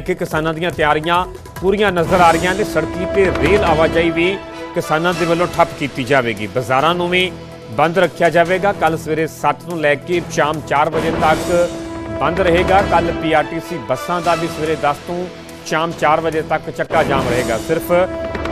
ਕਿ ਕਿਸਾਨਾਂ ਦੀਆਂ ਤਿਆਰੀਆਂ ਪੂਰੀਆਂ ਨਜ਼ਰ ਆ ਰਹੀਆਂ ਨੇ। ਸੜਕੀ ਤੇ ਰੇਲ ਆਵਾਜਾਈ ਵੀ ਕਿਸਾਨਾਂ ਦੇ ਵੱਲੋਂ ਠੱਪ ਕੀਤੀ ਜਾਵੇਗੀ। ਬਾਜ਼ਾਰਾਂ ਨੂੰ ਵੀ ਬੰਦ ਰੱਖਿਆ ਜਾਵੇਗਾ। ਕੱਲ ਸਵੇਰੇ 7 ਤੋਂ ਲੈ ਕੇ ਸ਼ਾਮ 4 ਵਜੇ ਤੱਕ ਬੰਦ ਰਹੇਗਾ। ਕੱਲ ਪੀਆਰਟੀਸੀ ਬੱਸਾਂ ਦਾ ਵੀ ਸਵੇਰੇ 10 ਤੋਂ ਸ਼ਾਮ 4 ਵਜੇ ਤੱਕ ਚੱਕਾ ਜਾਮ ਰਹੇਗਾ। ਸਿਰਫ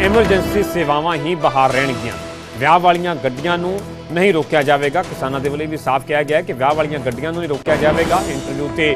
ਐਮਰਜੈਂਸੀ ਸੇਵਾਵਾਂ ਹੀ ਬਾਹਰ ਰਹਿਣਗੀਆਂ। ਵਿਆਹ ਵਾਲੀਆਂ ਗੱਡੀਆਂ ਨੂੰ ਨਹੀਂ ਰੋਕਿਆ ਜਾਵੇਗਾ। ਕਿਸਾਨਾਂ ਦੇ ਵੱਲੋਂ ਵੀ ਸਾਫ਼ ਕਿਹਾ ਗਿਆ ਹੈ ਕਿ ਵਿਆਹ ਵਾਲੀਆਂ ਗੱਡੀਆਂ ਨੂੰ ਨਹੀਂ ਰੋਕਿਆ ਜਾਵੇਗਾ। ਇੰਟਰਵਿਊ ਤੇ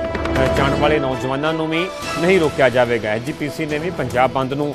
ਜਾਣ ਵਾਲੇ ਨੌਜਵਾਨਾਂ ਨੂੰ ਵੀ ਨਹੀਂ ਰੋਕਿਆ ਜਾਵੇਗਾ। ਐਜੀਪੀਸੀ ਨੇ ਵੀ ਪੰਜਾਬ ਬੰਦ ਨੂੰ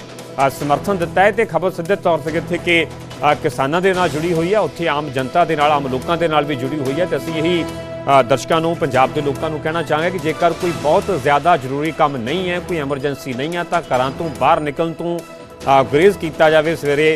ਸਮਰਥਨ ਦਿੱਤਾ ਹੈ ਤੇ ਖਬਰ ਸਿੱਧੇ ਤੌਰ ਤੇ ਜਿੱਥੇ ਕਿ ਕਿਸਾਨਾਂ ਦੇ ਨਾਲ ਜੁੜੀ ਹੋਈ ਹੈ। ਉੱਥੇ ਆਮ ਜਨਤਾ ਦੇ ਨਾਲ, ਆਮ ਲੋਕਾਂ ਦੇ ਨਾਲ ਵੀ ਜੁੜੀ ਹੋਈ ਹੈ ਤੇ ਅਸੀਂ ਇਹੀ ਦਰਸ਼ਕਾਂ ਨੂੰ, ਪੰਜਾਬ ਦੇ ਲੋਕਾਂ ਨੂੰ ਕਹਿਣਾ ਚਾਹਾਂਗੇ ਕਿ ਜੇਕਰ ਕੋਈ ਬਹੁਤ ਜ਼ਿਆਦਾ ਜ਼ਰੂਰੀ ਕੰਮ ਨਹੀਂ ਹੈ, ਕੋਈ ਐਮਰਜੈਂਸੀ ਨਹੀਂ ਹੈ, ਤਾਂ ਘਰਾਂ ਤੋਂ ਬਾਹਰ ਨਿਕਲਣ ਤੋਂ ਗੁਰੇਜ਼ ਕੀਤਾ ਜਾਵੇ ਸਵੇਰੇ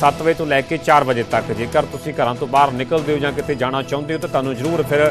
7 ਵਜੇ ਤੋਂ ਲੈ ਕੇ 4 ਵਜੇ ਤੱਕ। ਜੇਕਰ ਤੁਸੀਂ ਘਰਾਂ ਤੋਂ ਬਾਹਰ ਨਿਕਲਦੇ ਹੋ ਜਾਂ ਕਿਤੇ ਜਾਣਾ ਚਾਹੁੰਦੇ ਹੋ ਤਾਂ ਤੁਹਾਨੂੰ ਜ਼ਰੂਰ ਫਿਰ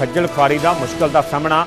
ਖੱਜਲ ਖੁਆਰੀ ਦਾ ਮੁਸ਼ਕਲ ਦਾ ਸਾਹਮਣਾ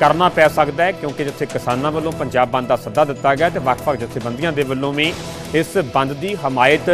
ਕਰਨਾ ਪੈ ਸਕਦਾ ਹੈ ਕਿਉਂਕਿ ਜਿੱਥੇ ਕਿਸਾਨਾਂ ਵੱਲੋਂ ਪੰਜਾਬ ਬੰਦ ਦਾ ਸੱਦਾ ਦਿੱਤਾ ਗਿਆ ਤੇ ਵੱਖ-ਵੱਖ ਜਥੇਬੰਦੀਆਂ ਦੇ ਵੱਲੋਂ ਵੀ ਇਸ ਬੰਦ ਦੀ ਹਮਾਇਤ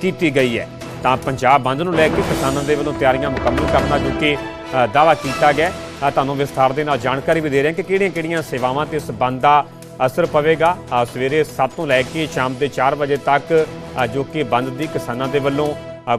ਕੀਤੀ ਗਈ ਹੈ। ਤਾਂ ਪੰਜਾਬ ਬੰਦ ਨੂੰ ਲੈ ਕੇ ਕਿਸਾਨਾਂ ਦੇ ਵੱਲੋਂ ਤਿਆਰੀਆਂ ਮੁਕੰਮਲ ਕਰਨਾ ਜੋ ਕਿ ਅ, ਦਾਅਵਾ ਕੀਤਾ ਗਿਆ ਤੁਹਾਨੂੰ ਵਿਸਥਾਰ ਦੇ ਨਾਲ ਜਾਣਕਾਰੀ ਵੀ ਦੇ ਰਹੇ ਹਾਂ ਕਿ ਕਿਹੜੀਆਂ-ਕਿਹੜੀਆਂ ਸੇਵਾਵਾਂ ਤੇ ਇਸ ਬੰਦ ਦਾ ਅਸਰ ਪਵੇਗਾ। ਸਵੇਰੇ 7 ਤੋਂ ਲੈ ਕੇ ਸ਼ਾਮ ਦੇ 4 ਵਜੇ ਤੱਕ ਜੋ ਕਿ ਬੰਦ ਦੀ ਕਿਸਾਨਾਂ ਦੇ ਵੱਲੋਂ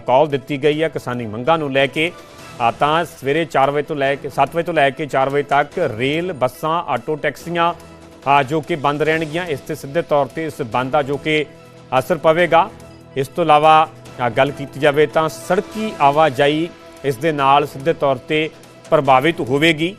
ਕਾਲ ਦਿੱਤੀ ਗਈ ਹੈ ਕਿਸਾਨੀ ਮੰਗਾਂ ਨੂੰ ਲੈ ਕੇ। ਤਾਂ ਸਵੇਰੇ 4 ਵਜੇ ਤੋਂ ਲੈ ਕੇ 7 ਵਜੇ ਤੋਂ ਲੈ ਕੇ 4 ਵਜੇ ਤੱਕ ਰੇਲ ਬੱਸਾਂ ਆਟੋ ਟੈਕਸੀਆਂ ਅ, ਜੋ ਕਿ ਬੰਦ ਰਹਿਣਗੀਆਂ। ਇਸ ਤੇ ਸਿੱਧੇ ਤੌਰ ਤੇ ਇਸ ਬੰਦ ਦਾ ਜੋ ਕਿ ਅਸਰ ਪਵੇਗਾ। ਇਸ ਤੋਂ ਇਲਾਵਾ ਗੱਲ ਕੀਤੀ ਜਾਵੇ ਤਾਂ ਸੜਕੀ ਆਵਾਜਾਈ ਇਸ ਦੇ ਨਾਲ ਸਿੱਧੇ ਤੌਰ ਤੇ ਪ੍ਰਭਾਵਿਤ ਹੋਵੇਗੀ।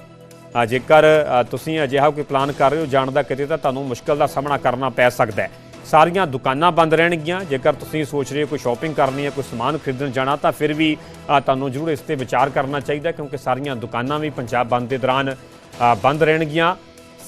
ਜੇਕਰ ਤੁਸੀਂ ਅਜਿਹਾ ਕੋਈ ਪਲਾਨ ਕਰ ਰਹੇ ਹੋ, ਜਾਣ ਦਾ ਕਿਤੇ ਤਾਂ ਤੁਹਾਨੂੰ ਮੁਸ਼ਕਲ ਦਾ ਸਾਹਮਣਾ ਕਰਨਾ ਪੈ ਸਕਦਾ ਹੈ। ਸਾਰੀਆਂ ਦੁਕਾਨਾਂ ਬੰਦ ਰਹਿਣਗੀਆਂ, ਜੇਕਰ ਤੁਸੀਂ ਸੋਚ ਰਹੇ ਹੋ ਕੋਈ ਸ਼ਾਪਿੰਗ ਕਰਨੀ ਹੈ, ਕੋਈ ਸਮਾਨ ਖਰੀਦਣ ਜਾਣਾ, ਤਾਂ ਫਿਰ ਵੀ ਤੁਹਾਨੂੰ ਜ਼ਰੂਰ ਇਸ ਤੇ ਵਿਚਾਰ ਕਰਨਾ ਚਾਹੀਦਾ ਕਿਉਂਕਿ ਸਾਰੀਆਂ ਦੁਕਾਨਾਂ ਵੀ ਪੰਜਾਬ ਬੰਦ ਦੇ ਦੌਰਾਨ ਬੰਦ ਰਹਿਣਗੀਆਂ।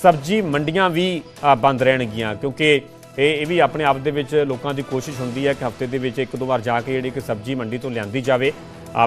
ਸਬਜ਼ੀ ਮੰਡੀਆਂ ਵੀ ਬੰਦ ਰਹਿਣਗੀਆਂ, ਕਿਉਂਕਿ ਇਹ ਇਹ ਵੀ ਆਪਣੇ ਆਪ ਦੇ ਵਿੱਚ ਲੋਕਾਂ ਦੀ ਕੋਸ਼ਿਸ਼ ਹੁੰਦੀ ਹੈ ਕਿ ਹਫ਼ਤੇ ਦੇ ਵਿੱਚ ਇੱਕ ਦੋ ਵਾਰ ਜਾ ਕੇ ਜਿਹੜੀ ਕਿ ਸਬਜ਼ੀ ਮੰਡੀ ਤੋਂ ਲਿਆਂਦੀ ਜਾਵੇ।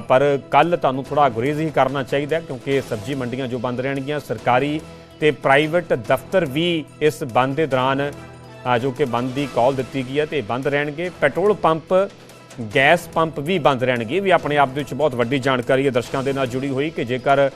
ਪਰ ਕੱਲ ਤੁਹਾਨੂੰ ਥੋੜਾ ਗੁਰੇਜ਼ ਹੀ ਕਰਨਾ ਚਾਹੀਦਾ, ਕਿਉਂਕਿ ਸਬਜ਼ੀ ਮੰਡੀਆਂ ਜੋ ਬੰਦ ਰਹਿਣਗੀਆਂ, ਸਰਕਾਰੀ ਤੇ ਪ੍ਰਾਈਵੇਟ ਦਫ਼ਤਰ ਵੀ ਇਸ ਬੰਦ ਦੇ ਦੌਰਾਨ ਜੋ ਕਿ ਬੰਦ ਦੀ ਕਾਲ ਦਿੱਤੀ ਗਈ ਹੈ ਤੇ ਬੰਦ ਰਹਿਣਗੇ। ਪੈਟਰੋਲ ਪੰਪ, ਗੈਸ ਪੰਪ ਵੀ ਬੰਦ ਰਹਿਣਗੇ। ਇਹ ਵੀ ਆਪਣੇ ਆਪ ਦੇ ਵਿੱਚ ਬਹੁਤ ਵੱਡੀ ਜਾਣਕਾਰੀ ਹੈ। ਦਰਸ਼ਕਾਂ ਦੇ ਨਾਲ ਜੁੜੀ ਹੋਈ ਕਿ ਜੇਕਰ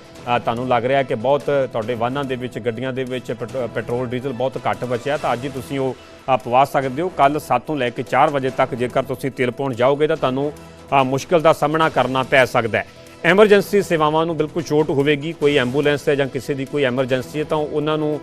ਤੁਹਾਨੂੰ ਲੱਗ ਰਿਹਾ ਕਿ ਬਹੁਤ ਤੁਹਾਡੇ ਵਾਹਨਾਂ ਦੇ ਵਿੱਚ, ਗੱਡੀਆਂ ਦੇ ਵਿੱਚ ਪੈਟ- ਪੈਟਰੋਲ, ਡੀਜ਼ਲ ਬਹੁਤ ਘੱਟ ਬਚਿਆ, ਤਾਂ ਅੱਜ ਹੀ ਤੁਸੀਂ ਉਹ ਪਵਾ ਸਕਦੇ ਹੋ। ਕੱਲ 7 ਤੋਂ ਲੈ ਕੇ 4 ਵਜੇ ਤੱਕ ਜੇਕਰ ਤੁਸੀਂ ਤੇਲ ਪਾਉਣ ਜਾਓਗੇ, ਤਾਂ ਤੁਹਾਨੂੰ ਅ, ਮੁਸ਼ਕਲ ਦਾ ਸਾਹਮਣਾ ਕਰਨਾ ਪੈ ਸਕਦਾ ਹੈ। ਐਮਰਜੈਂਸੀ ਸੇਵਾਵਾਂ ਨੂੰ ਬਿਲਕੁਲ ਚੋਟ ਹੋਵੇਗੀ ਕੋਈ ਐਂਬੂਲੈਂਸ ਹੈ ਜਾਂ ਕਿਸੇ ਦੀ ਕੋਈ ਐਮਰਜੈਂਸੀ ਹੈ ਤਾਂ ਉਹਨਾਂ ਨੂੰ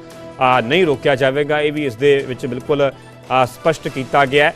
ਨਹੀਂ ਰੋਕਿਆ ਜਾਵੇਗਾ। ਇਹ ਵੀ ਇਸ ਦੇ ਵਿੱਚ ਬਿਲਕੁਲ ਅ, ਸਪਸ਼ਟ ਕੀਤਾ ਗਿਆ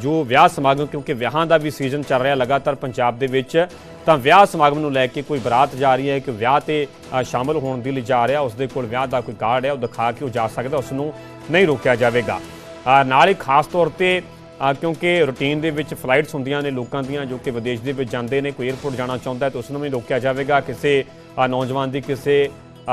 ਜੋ ਵਿਆਹ ਸਮਾਗਮ ਕਿਉਂਕਿ ਵਿਆਹਾਂ ਦਾ ਵੀ ਸੀਜ਼ਨ ਚੱਲ ਰਿਹਾ ਲਗਾਤਾਰ ਪੰਜਾਬ ਦੇ ਵਿੱਚ ਤਾਂ ਵਿਆਹ ਸਮਾਗਮ ਨੂੰ ਲੈ ਕੇ ਕੋਈ ਬਰਾਤ ਜਾ ਰਹੀ ਹੈ ਕਿ ਵਿਆਹ ਤੇ ਸ਼ਾਮਲ ਹੋਣ ਦੇ ਲਈ ਜਾ ਰਿਹਾ ਉਸ ਦੇ ਕੋਲ ਵਿਆਹ ਦਾ ਕੋਈ ਕਾਰਡ ਹੈ ਉਹ ਦਿਖਾ ਕੇ ਉਹ ਜਾ ਸਕਦਾ ਉਸ ਨੂੰ ਨਹੀਂ ਰੋਕਿਆ ਜਾਵੇਗਾ। ਨਾਲ ਹੀ ਖਾਸ ਤੌਰ ਤੇ ਕਿਉਂਕਿ ਰੂਟੀਨ ਦੇ ਵਿੱਚ ਫਲਾਈਟਸ ਹੁੰਦੀਆਂ ਨੇ ਲੋਕਾਂ ਦੀਆਂ ਜੋ ਕਿ ਵਿਦੇਸ਼ ਦੇ ਵਿੱਚ ਜਾਂਦੇ ਨੇ, ਕੋਈ 에ਅਰਪੋਰਟ ਜਾਣਾ ਚਾਹੁੰਦਾ ਹੈ ਤਾਂ ਉਸ ਨੂੰ ਵੀ ਰੋਕਿਆ ਜਾਵੇਗਾ। ਕਿਸੇ ਨੌਜਵਾਨ ਦੀ ਕਿਸੇ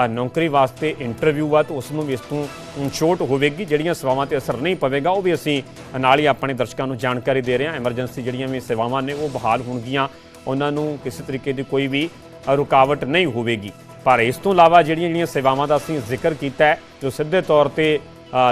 ਨੌਕਰੀ ਵਾਸਤੇ ਇੰਟਰਵਿਊ ਆ ਤਾਂ ਉਸ ਨੂੰ ਵੀ ਇਸ ਤੋਂ ਛੋਟ ਹੋਵੇਗੀ। ਜਿਹੜੀਆਂ ਸੇਵਾਵਾਂ ਤੇ ਅਸਰ ਨਹੀਂ ਪਵੇਗਾ, ਉਹ ਵੀ ਅਸੀਂ ਨਾਲ ਹੀ ਆਪਣੇ ਦਰਸ਼ਕਾਂ ਨੂੰ ਜਾਣਕਾਰੀ ਦੇ ਰਹੇ ਹਾਂ। ਐਮਰਜੈਂਸੀ ਜਿਹੜੀਆਂ ਵੀ ਸੇਵਾਵਾਂ ਨੇ, ਉਹ ਬਹਾਲ ਹੋਣਗੀਆਂ। ਉਹਨਾਂ ਨੂੰ ਕਿਸੇ ਤਰੀਕੇ ਦੀ ਕੋਈ ਵੀ ਰੁਕਾਵਟ ਨਹੀਂ ਹੋਵੇਗੀ। ਪਰ ਇਸ ਤੋਂ ਇਲਾਵਾ ਜਿਹੜੀਆਂ ਜਿਹੜੀਆਂ ਸੇਵਾਵਾਂ ਦਾ ਅਸੀਂ ਜ਼ਿਕਰ ਕੀਤਾ ਜੋ ਸਿੱਧੇ ਤੌਰ ਤੇ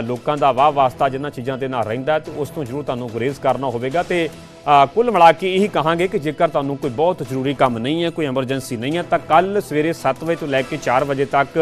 ਲੋਕਾਂ ਦਾ ਵਾਹ ਵਾਸਤਾ ਜਿਨ੍ਹਾਂ ਚੀਜ਼ਾਂ ਦੇ ਨਾਲ ਰਹਿੰਦਾ ਹੈ ਤੇ ਉਸ ਤੋਂ ਜ਼ਰੂਰ ਤੁਹਾਨੂੰ ਗੁਰੇਜ਼ ਕਰਨਾ ਹੋਵੇਗਾ ਤੇ ਅ, ਕੁੱਲ ਮਿਲਾ ਕੇ ਇਹੀ ਕਹਾਂਗੇ ਕਿ ਜੇਕਰ ਤੁਹਾਨੂੰ ਕੋਈ ਬਹੁਤ ਜ਼ਰੂਰੀ ਕੰਮ ਨਹੀਂ ਹੈ ਕੋਈ ਐਮਰਜੈਂਸੀ ਨਹੀਂ ਹੈ ਤਾਂ ਕੱਲ ਸਵੇਰੇ 7 ਵਜੇ ਤੋਂ ਲੈ ਕੇ 4 ਵਜੇ ਤੱਕ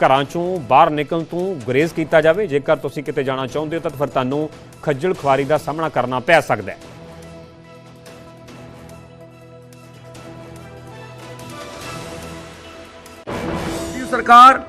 ਘਰਾਂ ਚੋਂ ਬਾਹਰ ਨਿਕਲਣ ਤੋਂ ਗੁਰੇਜ਼ ਕੀਤਾ ਜਾਵੇ ਜੇਕਰ ਤੁਸੀਂ ਕਿਤੇ ਜਾਣਾ ਚਾਹੁੰਦੇ ਹੋ ਤਾਂ ਫਿਰ ਤੁਹਾਨੂੰ ਖੱਜਲ ਖੁਆਰੀ ਦਾ ਸਾਹਮਣਾ ਕਰਨਾ ਪੈ ਸਕਦਾ ਹੈ की सरकार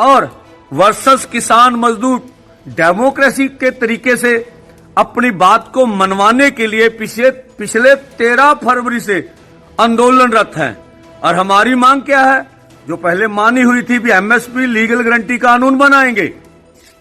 और वर्सेस किसान मजदूर। डेमोक्रेसी के तरीके से अपनी बात को मनवाने के लिए पिछले पिछले तेरह फरवरी से आंदोलनरत हैं। और हमारी मांग क्या है? जो पहले मानी हुई थी भी एमएसपी लीगल गारंटी कानून बनाएँगे,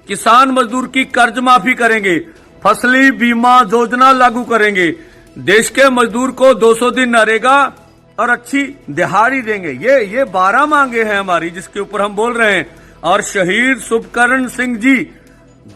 किसान मजदूर की कर्ज माफ़ी करेंगे, फसली बीमा योजना लागू करेंगे। देश के मजदूर को 200 दिन नरेगा और अच्छी दिहाड़ी देंगे। ये ये बारह मांगे हैं हमारी, जिसके ऊपर हम बोल रहे हैं। और शहीद शुभकरण सिंह जी,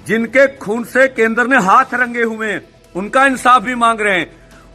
जिनके खून से केंद्र ने हाथ रंगे हुए हैं, उनका इंसाफ भी मांग रहे हैं।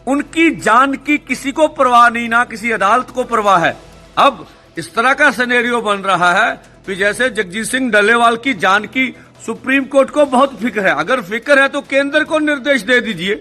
उनकी जान की किसी को परवाह नहीं, ना किसी अदालत को परवाह है। अब इस तरह का सिनेरियो बन रहा है कि जैसे जगजीत सिंह डल्लेवाल की जान की सुप्रीम कोर्ट को बहुत फ़िक्र है। अगर फ़िक्र है तो केंद्र को निर्देश दे दीजिए,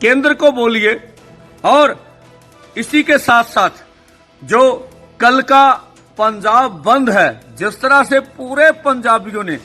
केंद्र को बोलिए। और इसी के साथ साथ जो कल का पंजाब बंद है। जिस तरह से पूरे पंजाबियों ने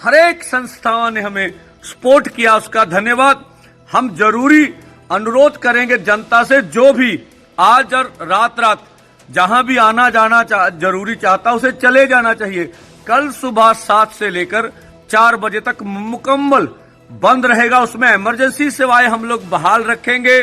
हर एक संस्थाओं ने हमें सपोर्ट किया उसका धन्यवाद। हम ज़रूरी अनुरोध करेंगे जनता से जो भी आज और रात रात जहाँ भी आना जाना चा, ज़रूरी चाहता उसे चले जाना चाहिए। कल सुबह सात से लेकर चार बजे तक मुकम्मल बंद रहेगा। उसमें इमरजेंसी सेवाएँ हम लोग बहाल रखेंगे।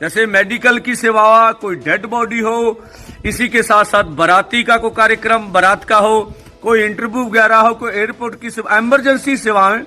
जैसे मेडिकल की सेवा, कोई डेड बॉडी हो, इसी के साथ साथ बराती का कोई कार्यक्रम, बारात का हो, कोई इंटरव्यू वगैरह हो, कोई एयरपोर्ट की सेवा एमरजेंसी सेवाएँ,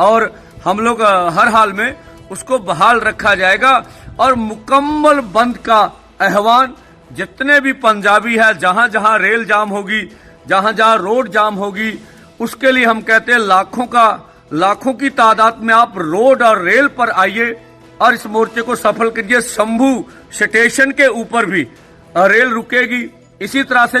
और हम लोग हर हाल में उसको बहाल रखा जाएगा। और मुकम्मल बंद का आह्वान, जितने भी पंजाबी है जहाँ जहाँ रेल जाम होगी जहाँ जहाँ रोड जाम होगी, उसके लिए हम कहते हैं, लाखों का, लाखों की तादाद में आप रोड और रेल पर आइए। और इस मोर्चे को सफल करिए शंभू स्टेशन के ऊपर भी। रेल रुकेगी। इसी तरह से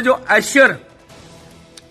जो ऐश्वर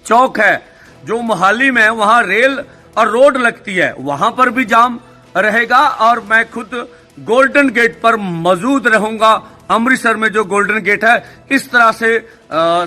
चौक है, जो मोहाली में वहाँ रेल और रोड लगती है। वहाँ पर भी जाम रहेगा और मैं खुद गोल्डन गेट पर मौजूद रहूँगा। अमृतसर में जो गोल्डन गेट है, इस तरह से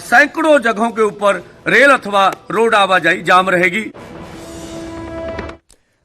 सैकड़ों जगहों के ऊपर रेल अथवा रोड आवाजाही जाम रहेगी।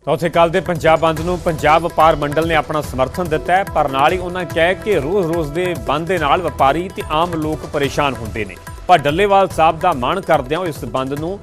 ਤਾਂ ਉੱਥੇ ਕੱਲ ਦੇ ਪੰਜਾਬ ਬੰਦ ਨੂੰ ਪੰਜਾਬ ਵਪਾਰ ਮੰਡਲ ਨੇ ਆਪਣਾ ਸਮਰਥਨ ਦਿੱਤਾ ਹੈ, ਪਰ ਨਾਲ ਹੀ ਉਹਨਾਂ ਕਿਹਾ ਕਿ ਰੋਜ਼-ਰੋਜ਼ ਦੇ ਬੰਦ ਦੇ ਨਾਲ ਵਪਾਰੀ ਤੇ ਆਮ ਲੋਕ ਪਰੇਸ਼ਾਨ ਹੁੰਦੇ ਨੇ। ਪਰ ਡੱਲੇਵਾਲ ਸਾਹਿਬ ਦਾ ਮਾਣ ਕਰਦਿਆਂ ਉਹ ਇਸ ਬੰਦ ਨੂੰ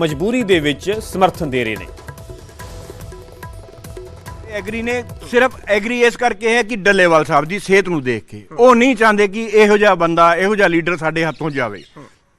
ਮਜਬੂਰੀ ਦੇ ਵਿੱਚ ਸਮਰਥਨ ਦੇ ਰਹੇ ਨੇ। ਐਗਰੀ ਨੇ ਸਿਰਫ ਐਗਰੀ ਇਸ ਕਰਕੇ ਹੈ ਕਿ ਡੱਲੇਵਾਲ ਸਾਹਿਬ ਦੀ ਸਿਹਤ ਨੂੰ ਦੇਖ ਕੇ। ਉਹ ਨਹੀਂ ਚਾਹੁੰਦੇ ਕਿ ਇਹੋ ਜਿਹਾ ਬੰਦਾ, ਇਹੋ ਜਿਹਾ ਲੀਡਰ ਸਾਡੇ ਹੱਥੋਂ ਜਾਵੇ।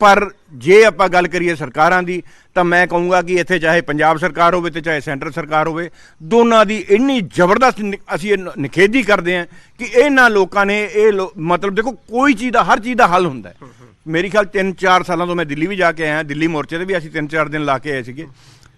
ਪਰ ਜੇ ਆਪਾਂ ਗੱਲ ਕਰੀਏ ਸਰਕਾਰਾਂ ਦੀ ਤਾਂ ਮੈਂ ਕਹੂੰਗਾ ਕਿ ਇੱਥੇ ਚਾਹੇ ਪੰਜਾਬ ਸਰਕਾਰ ਹੋਵੇ ਤੇ ਚਾਹੇ ਸੈਂਟਰ ਸਰਕਾਰ ਹੋਵੇ ਦੋਨਾਂ ਦੀ ਇੰਨੀ ਜ਼ਬਰਦਸਤ ਅਸੀਂ ਇਹ ਨਿਖੇਧੀ ਕਰਦੇ ਹਾਂ ਕਿ ਇਹਨਾਂ ਲੋਕਾਂ ਨੇ ਇਹ ਮਤਲਬ ਦੇਖੋ ਕੋਈ ਚੀਜ਼ ਦਾ ਹਰ ਚੀਜ਼ ਦਾ ਹੱਲ ਹੁੰਦਾ ਮੇਰੀ ਖਿਆਲ 3-4 ਸਾਲਾਂ ਤੋਂ ਮੈਂ ਦਿੱਲੀ ਵੀ ਜਾ ਕੇ ਆਇਆ ਦਿੱਲੀ ਮੋਰਚੇ ਤੇ ਵੀ ਅਸੀਂ 3-4 ਦਿਨ ਲਾ ਕੇ ਆਏ ਸੀਗੇ।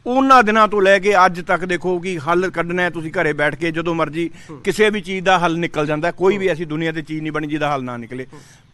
ਉਹਨਾਂ ਦਿਨਾਂ ਤੋਂ ਲੈ ਕੇ ਅੱਜ ਤੱਕ ਦੇਖੋ ਕਿ ਹੱਲ ਕੱਢਣਾ ਹੈ ਤੁਸੀਂ ਘਰੇ ਬੈਠ ਕੇ ਜਦੋਂ ਮਰਜ਼ੀ ਕਿਸੇ ਵੀ ਚੀਜ਼ ਦਾ ਹੱਲ ਨਿਕਲ ਜਾਂਦਾ। ਕੋਈ ਵੀ ਐਸੀ ਦੁਨੀਆ ਤੇ ਚੀਜ਼ ਨਹੀਂ ਬਣੀ ਜਿਹਦਾ ਹੱਲ ਨਾ ਨਿਕਲੇ।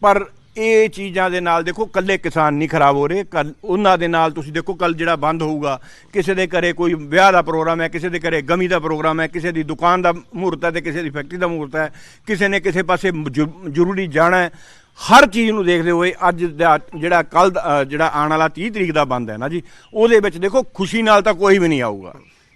ਪਰ ਇਹ ਚੀਜ਼ਾਂ ਦੇ ਨਾਲ ਦੇਖੋ ਕੱਲੇ ਕਿਸਾਨ ਨਹੀਂ ਖਰਾਬ ਹੋ ਰਹੇ। ਕੱਲ ਉਹਨਾਂ ਦੇ ਨਾਲ ਤੁਸੀਂ ਦੇਖੋ ਕੱਲ ਜਿਹੜਾ ਬੰਦ ਹੋਊਗਾ, ਕਿਸੇ ਦੇ ਘਰੇ ਕੋਈ ਵਿਆਹ ਦਾ ਪ੍ਰੋਗਰਾਮ ਹੈ, ਕਿਸੇ ਦੇ ਘਰੇ ਗਮੀ ਦਾ ਪ੍ਰੋਗਰਾਮ ਹੈ, ਕਿਸੇ ਦੀ ਦੁਕਾਨ ਦਾ ਮਹੂਰਤ ਹੈ ਤੇ ਕਿਸੇ ਦੀ ਫੈਕਟਰੀ ਦਾ ਮਹੂਰਤ ਹੈ, ਕਿਸੇ ਨੇ ਕਿਸੇ ਪਾਸੇ ਜ਼ਰੂਰੀ ਜਾਣਾ ਹੈ। ਹਰ ਚੀਜ਼ ਨੂੰ ਦੇਖਦੇ ਹੋਏ ਅੱਜ ਦਾ ਜਿਹੜਾ ਕੱਲ ਜਿਹੜਾ ਆਉਣ ਵਾਲਾ 30 ਤਰੀਕ ਦਾ ਬੰਦ ਹੈ ਨਾ ਜੀ, ਉਹਦੇ ਵਿੱਚ ਦੇਖੋ ਖੁਸ਼ੀ ਨਾਲ ਤਾਂ ਕੋਈ ਵੀ ਨਹੀਂ ਆਊਗਾ।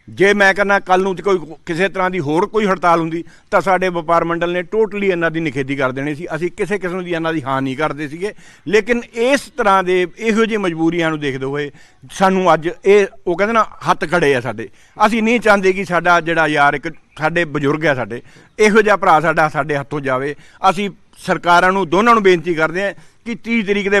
ਜੇ ਮੈਂ ਕਹਿੰਦਾ ਕੱਲ ਨੂੰ ਤੇ ਕੋਈ ਕਿਸੇ ਤਰ੍ਹਾਂ ਦੀ ਹੋਰ ਕੋਈ ਹੜਤਾਲ ਹੁੰਦੀ, ਤਾਂ ਸਾਡੇ ਵਪਾਰ ਮੰਡਲ ਨੇ ਟੋਟਲੀ ਇਹਨਾਂ ਦੀ ਨਿਖੇਧੀ ਕਰ ਦੇਣੀ ਸੀ। ਅਸੀਂ ਕਿਸੇ ਕਿਸਮ ਦੀ ਇਹਨਾਂ ਦੀ ਹਾਂ ਨਹੀਂ ਕਰਦੇ ਸੀਗੇ। ਲੇਕਿਨ ਇਸ ਤਰ੍ਹਾਂ ਦੇ ਇਹੋ ਜਿਹੀ ਮਜਬੂਰੀਆਂ ਨੂੰ ਦੇਖਦੇ ਹੋਏ ਸਾਨੂੰ ਅੱਜ ਇਹ ਉਹ ਕਹਿੰਦੇ ਨਾ, ਹੱਥ ਖੜੇ ਆ ਸਾਡੇ। ਅਸੀਂ ਨਹੀਂ ਚਾਹੁੰਦੇ ਕਿ ਸਾਡਾ ਜਿਹੜਾ ਯਾਰ ਇੱਕ ਸਾਡੇ ਬਜ਼ੁਰਗ ਆ ਸਾਡੇ, ਇਹੋ ਜਿਹਾ ਭਰਾ ਸਾਡਾ ਸਾਡੇ ਹੱਥੋਂ ਜਾਵੇ। ਅਸੀਂ ਸਰਕਾਰਾਂ ਨੂੰ ਦੋਨਾਂ ਨੂੰ ਬੇਨਤੀ ਕਰਦੇ ਹਾਂ ਕਿ 30 ਤਰੀਕ ਦੇ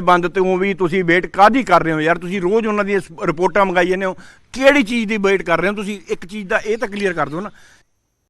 ਬੰਦ ਤੋਂ ਵੀ ਤੁਸੀਂ ਵੇਟ ਕਾਦੀ ਕਰ ਰਹੇ ਹੋ ਯਾਰ? ਤੁਸੀਂ ਰੋਜ਼ ਉਹਨਾਂ ਦੀਆਂ ਰਿਪੋਰਟਾਂ ਮੰਗਾਈ ਜਾਂਦੇ ਹੋ। ਕਿਹੜੀ ਚੀਜ਼ ਦੀ ਵੇਟ ਕਰ ਰਹੇ ਹੋ? ਤੁਸੀਂ ਇੱਕ ਚੀਜ਼ ਦਾ ਇਹ ਤਾਂ ਕਲੀਅਰ ਕਰ ਦਿਓ ਨਾ।